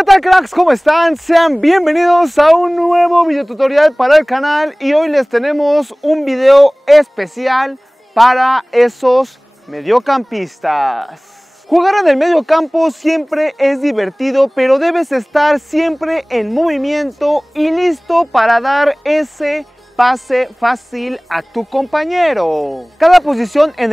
¿qué tal cracks? ¿Cómo están? Sean bienvenidos a un nuevo video tutorial para el canal y hoy les tenemos un video especial para esos mediocampistas. Jugar en el medio campo siempre es divertido, pero debes estar siempre en movimiento y listo para dar ese pase fácil a tu compañero. Cada posición en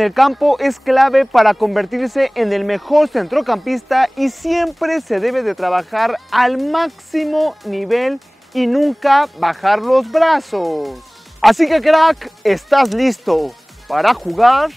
el campo es clave para convertirse en el mejor centrocampista y siempre se debe de trabajar al máximo nivel y nunca bajar los brazos. Así que crack, ¿estás listo para jugar?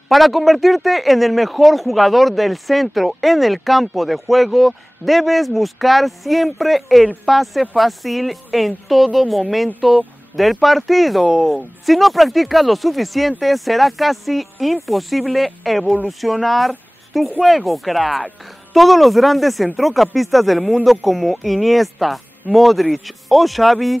Para convertirte en el mejor jugador del centro en el campo de juego, debes buscar siempre el pase fácil en todo momento del partido. Si no practicas lo suficiente, será casi imposible evolucionar tu juego, crack. Todos los grandes centrocampistas del mundo como Iniesta, Modric o Xavi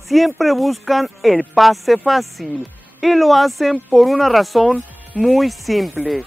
siempre buscan el pase fácil y lo hacen por una razón muy simple.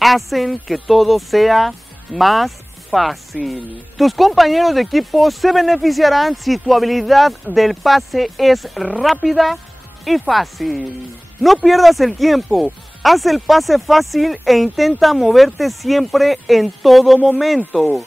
Hacen que todo sea más fácil. Tus compañeros de equipo se beneficiarán si tu habilidad del pase es rápida y fácil. No pierdas el tiempo. Haz el pase fácil e intenta moverte siempre en todo momento.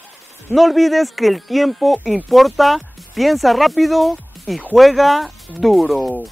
No olvides que el tiempo importa, piensa rápido y juega duro.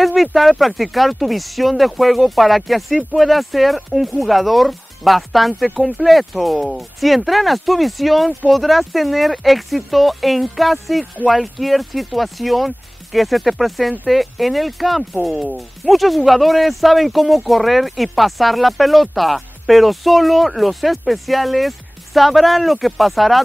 Es vital practicar tu visión de juego para que así puedas ser un jugador bastante completo. Si entrenas tu visión podrás tener éxito en casi cualquier situación que se te presente en el campo. Muchos jugadores saben cómo correr y pasar la pelota, pero solo los especiales sabrán lo que pasará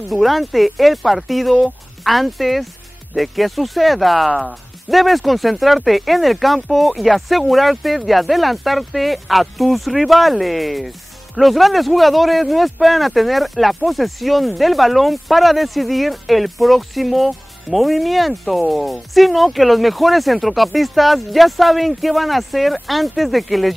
durante el partido antes de que suceda. Debes concentrarte en el campo y asegurarte de adelantarte a tus rivales. Los grandes jugadores no esperan a tener la posesión del balón para decidir el próximo movimiento, sino que los mejores centrocampistas ya saben qué van a hacer antes de que les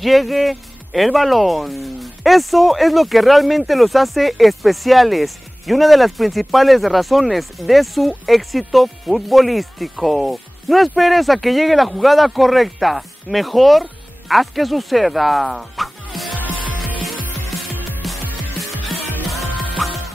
llegue el balón. Eso es lo que realmente los hace especiales y una de las principales razones de su éxito futbolístico. No esperes a que llegue la jugada correcta. Mejor haz que suceda.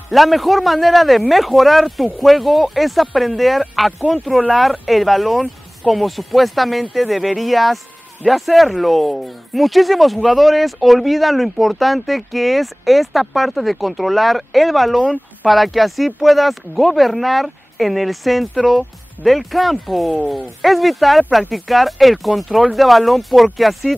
La mejor manera de mejorar tu juego es aprender a controlar el balón como supuestamente deberías de hacerlo. Muchísimos jugadores olvidan lo importante que es esta parte de controlar el balón para que así puedas gobernar en el centro del campo. Es vital practicar el control de balón porque así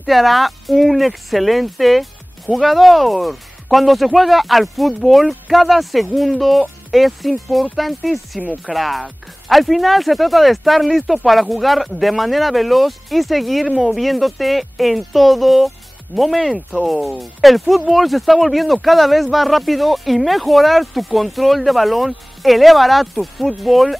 te hará un excelente jugador. Cuando se juega al fútbol, cada segundo es importantísimo, crack. Al final se trata de estar listo para jugar de manera veloz y seguir moviéndote en todo momento. El fútbol se está volviendo cada vez más rápido y mejorar tu control de balón elevará tu fútbol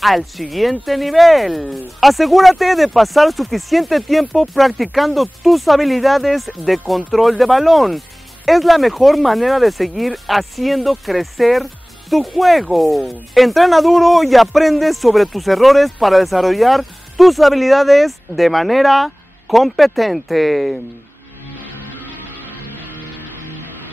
al siguiente nivel. Asegúrate de pasar suficiente tiempo practicando tus habilidades de control de balón. Es la mejor manera de seguir haciendo crecer tu juego. Entrena duro y aprende sobre tus errores para desarrollar tus habilidades de manera competente.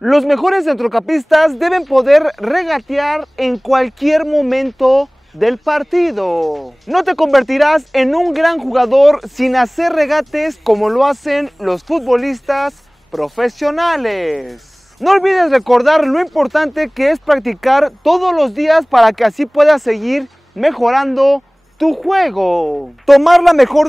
Los mejores centrocampistas deben poder regatear en cualquier momento del partido. No te convertirás en un gran jugador sin hacer regates como lo hacen los futbolistas profesionales. No olvides recordar lo importante que es practicar todos los días para que así puedas seguir mejorando tu juego. Tomar la mejor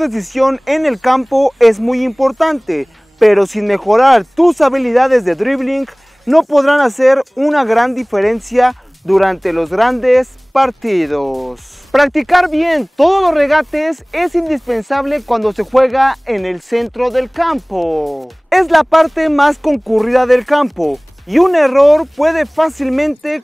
decisión en el campo es muy importante, pero sin mejorar tus habilidades de dribbling no podrán hacer una gran diferencia durante los grandes partidos. Practicar bien todos los regates es indispensable cuando se juega en el centro del campo. Es la parte más concurrida del campo y un error puede fácilmente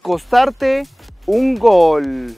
costarte un gol.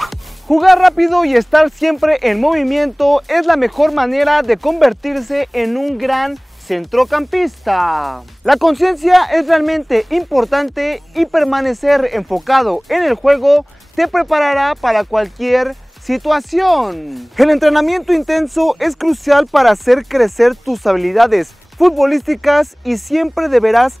Jugar rápido y estar siempre en movimiento es la mejor manera de convertirse en un gran centrocampista. La conciencia es realmente importante y permanecer enfocado en el juego te preparará para cualquier situación. El entrenamiento intenso es crucial para hacer crecer tus habilidades futbolísticas y siempre deberás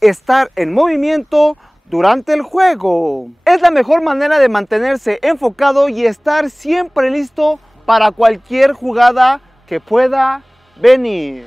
estar en movimiento durante el juego. Es la mejor manera de mantenerse enfocado y estar siempre listo para cualquier jugada que pueda venir.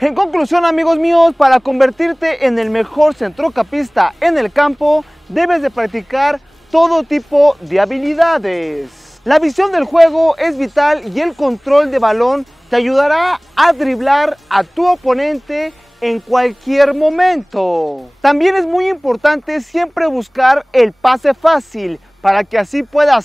En conclusión amigos míos, para convertirte en el mejor centrocampista en el campo, debes de practicar todo tipo de habilidades. La visión del juego es vital y el control de balón te ayudará a driblar a tu oponente en cualquier momento. También es muy importante siempre buscar el pase fácil para que así puedas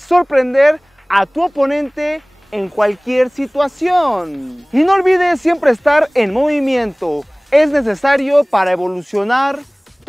sorprender a tu oponente en cualquier situación. Y no olvides siempre estar en movimiento. Es necesario para evolucionar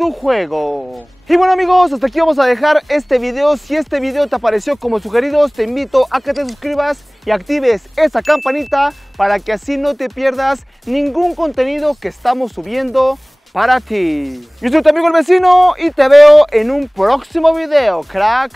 tu juego. Y bueno amigos, hasta aquí vamos a dejar este video. Si este video te apareció como sugeridos, te invito a que te suscribas y actives esa campanita para que así no te pierdas ningún contenido que estamos subiendo para ti. Yo soy tu amigo el vecino y te veo en un próximo video, crack.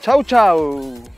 Chau, chau.